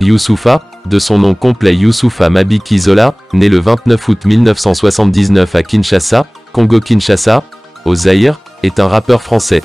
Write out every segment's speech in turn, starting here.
Youssoufa, de son nom complet Youssoufa Mabiki Zola, né le 29 août 1979 à Kinshasa, Congo-Kinshasa, au Zaïre, est un rappeur français.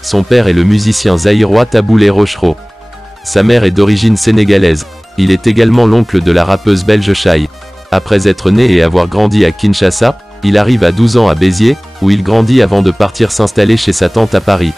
Son père est le musicien zaïrois Taboulé Rochereau. Sa mère est d'origine sénégalaise. Il est également l'oncle de la rappeuse belge Shai. Après être né et avoir grandi à Kinshasa, il arrive à 12 ans à Béziers, où il grandit avant de partir s'installer chez sa tante à Paris.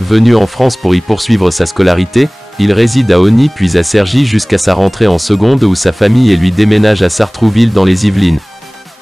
Venu en France pour y poursuivre sa scolarité, il réside à Ony puis à Cergy jusqu'à sa rentrée en seconde où sa famille et lui déménage à Sartrouville dans les Yvelines.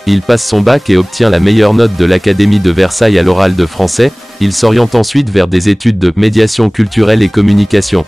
Il passe son bac et obtient la meilleure note de l'Académie de Versailles à l'oral de français, il s'oriente ensuite vers des études de médiation culturelle et communication.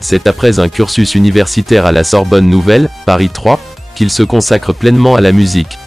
C'est après un cursus universitaire à la Sorbonne Nouvelle, Paris 3, qu'il se consacre pleinement à la musique.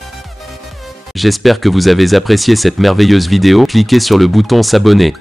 J'espère que vous avez apprécié cette merveilleuse vidéo, cliquez sur le bouton s'abonner.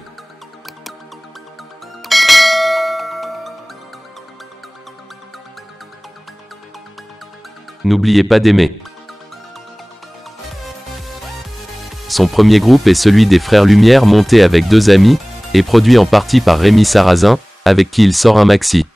N'oubliez pas d'aimer. Son premier groupe est celui des Frères Lumière monté avec deux amis, et produit en partie par Rémi Sarrazin, avec qui il sort un maxi.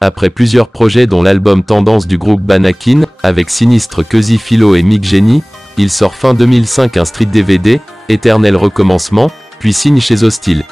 Après plusieurs projets dont l'album Tendance du groupe Banakin, avec Sinistre Cozy Philo et Mick Jenny, il sort fin 2005 un street DVD, Éternel Recommencement, puis signe chez Hostile.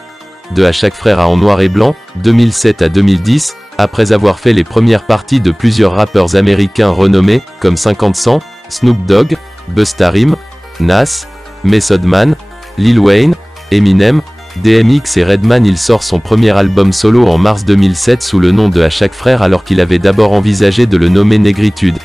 De À chaque frère à En Noir et Blanc, 2007 à 2010, après avoir fait les premières parties de plusieurs rappeurs américains renommés, comme 50 Cent, Snoop Dogg, Busta Rhymes, Nas, Method Man, Lil Wayne, Eminem, DMX et Redman il sort son premier album solo en mars 2007 sous le nom de À chaque frère alors qu'il avait d'abord envisagé de le nommer Négritude.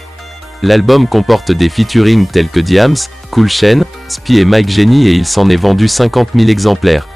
L'album comporte des featuring tels que Diams, Cool Chain, Spy et Mike Jenny et il s'en est vendu 50 000 exemplaires.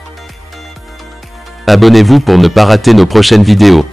Abonnez-vous pour ne pas rater nos prochaines vidéos.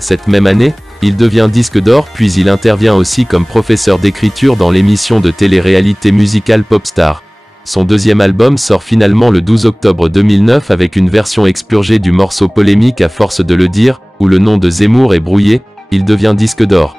Cette même année, il devient disque d'or puis il intervient aussi comme professeur d'écriture dans l'émission de télé-réalité musicale Popstar. Son deuxième album sort finalement le 12 octobre 2009 avec une version expurgée du morceau polémique à force de le dire, où le nom de Zemmour est brouillé, il devient disque d'or.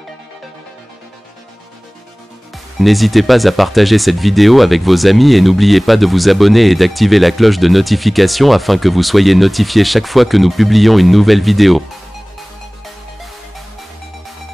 N'hésitez pas à partager cette vidéo avec vos amis et n'oubliez pas de vous abonner et d'activer la cloche de notification afin que vous soyez notifié chaque fois que nous publions une nouvelle vidéo.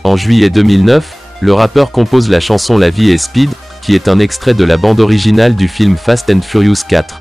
En juillet 2009, le rappeur compose la chanson La vie est speed, qui est un extrait de la bande originale du film Fast and Furious 4.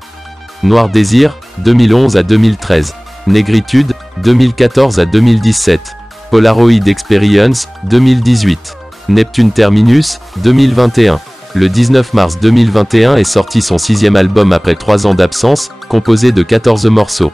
Noir Désir, 2011 à 2013. Négritude, 2014 à 2017. Polaroid Experience, 2018. Neptune Terminus, 2021. Le 19 mars 2021 est sorti son sixième album après trois ans d'absence, composé de 14 morceaux.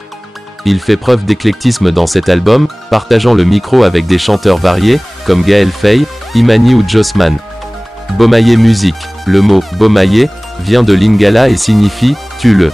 Il fait preuve d'éclectisme dans cet album, partageant le micro avec des chanteurs variés, comme Gaël Fay, Imani ou Jossman. Bomaye Musique. Le mot Bomaye vient de Lingala et signifie tu le.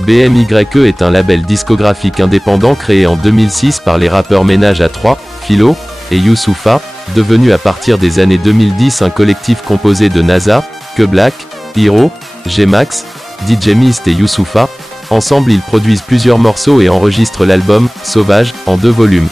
BMYE est un label discographique indépendant créé en 2006 par les rappeurs Ménage à 3, Philo et Youssoufa, devenu à partir des années 2010 un collectif composé de NASA, Que Black, Hiro, G-Max, DJ Mist et Youssoufa, Ensemble ils produisent plusieurs morceaux et enregistrent l'album, Sauvage, en deux volumes.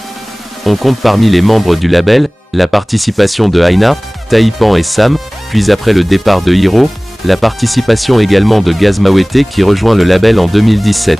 On compte parmi les membres du label, la participation de Aina, Taipan et Sam, puis après le départ de Hiro, la participation également de Gaz Mawete qui rejoint le label en 2017.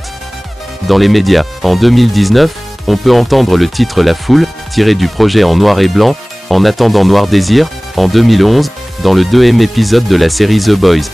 Dans les médias, en 2019, on peut entendre le titre La Foule, tiré du projet en noir et blanc, en attendant Noir Désir, en 2011, dans le deuxième épisode de la série The Boys.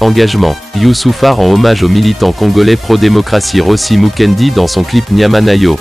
Engagement. Youssoufa rend hommage au militant congolais pro-démocratie Rossi Mukendi dans son clip Nyamanayo.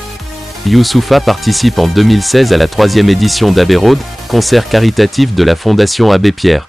Youssoufa participe en 2016 à la troisième édition d'Abbey Road, concert caritatif de la Fondation Abbé Pierre.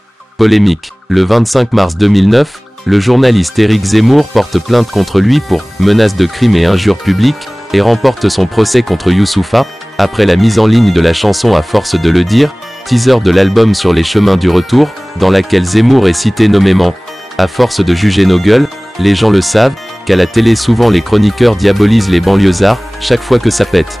Polémique. Le 25 mars 2009, le journaliste Éric Zemmour porte plainte contre lui pour menace de crime et injures publiques, et remporte son procès contre Youssoufa, après la mise en ligne de la chanson à force de le dire, teaser de l'album sur les chemins du retour, dans laquelle Zemmour est cité nommément à force de juger nos gueules, les gens le savent, qu'à la télé souvent les chroniqueurs diabolisent les banlieusards, chaque fois que ça pète.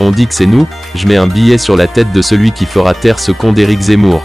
On dit que c'est nous, je mets un billet sur la tête de celui qui fera taire ce con d'Éric Zemmour.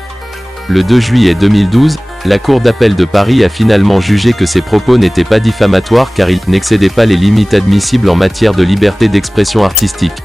Le 2 juillet 2012, la Cour d'appel de Paris a finalement jugé que ces propos n'étaient pas diffamatoires car ils n'excédaient pas les limites admissibles en matière de liberté d'expression artistique.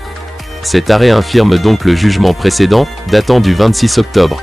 Cet arrêt infirme donc le jugement précédent, datant du 26 octobre.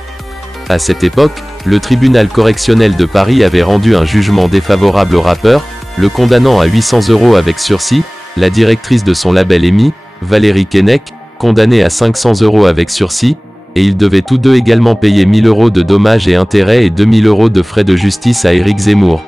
À cette époque, le tribunal correctionnel de Paris avait rendu un jugement défavorable au rappeur, le condamnant à 800 euros avec sursis, la directrice de son label EMI, Valérie Kennec, condamnés à 500 euros avec sursis, et ils devaient tous deux également payer 1000 euros de dommages et intérêts et 2000 euros de frais de justice à Éric Zemmour.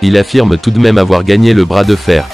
Il affirme tout de même avoir gagné le bras de fer.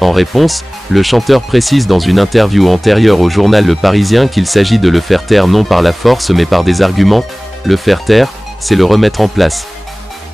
En réponse, le chanteur précise dans une interview antérieure au journal Le Parisien qu'il s'agit de le faire taire non par la force mais par des arguments, le faire taire, c'est le remettre en place.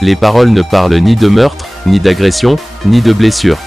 Les paroles ne parlent ni de meurtre, ni d'agression, ni de blessure.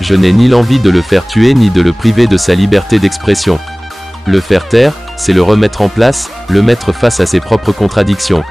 Je n'ai ni l'envie de le faire tuer ni de le priver de sa liberté d'expression. Le faire taire, c'est le remettre en place, le mettre face à ses propres contradictions.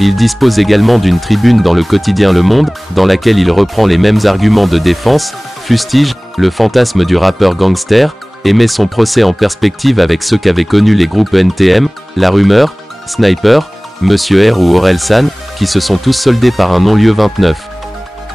Il dispose également d'une tribune dans le quotidien Le Monde, dans laquelle il reprend les mêmes arguments de défense, fustige, le fantasme du rappeur gangster, et met son procès en perspective avec ceux qu'avaient connus les groupes NTM, La Rumeur, Sniper, Monsieur R ou Aurel San, qui se sont tous soldés par un non-lieu 29.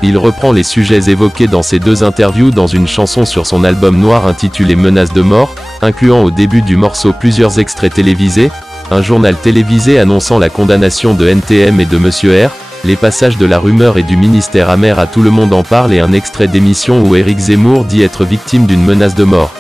Il reprend les sujets évoqués dans ces deux interviews dans une chanson sur son album noir intitulé Menace de mort, incluant au début du morceau plusieurs extraits télévisés, un journal télévisé annonçant la condamnation de NTM et de Monsieur R, les passages de la rumeur et du ministère amer à tout le monde en parle et un extrait d'émission où Éric Zemmour dit être victime d'une menace de mort.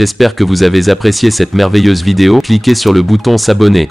J'espère que vous avez apprécié cette merveilleuse vidéo, cliquez sur le bouton s'abonner.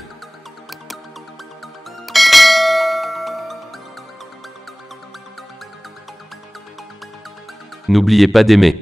N'oubliez pas d'aimer.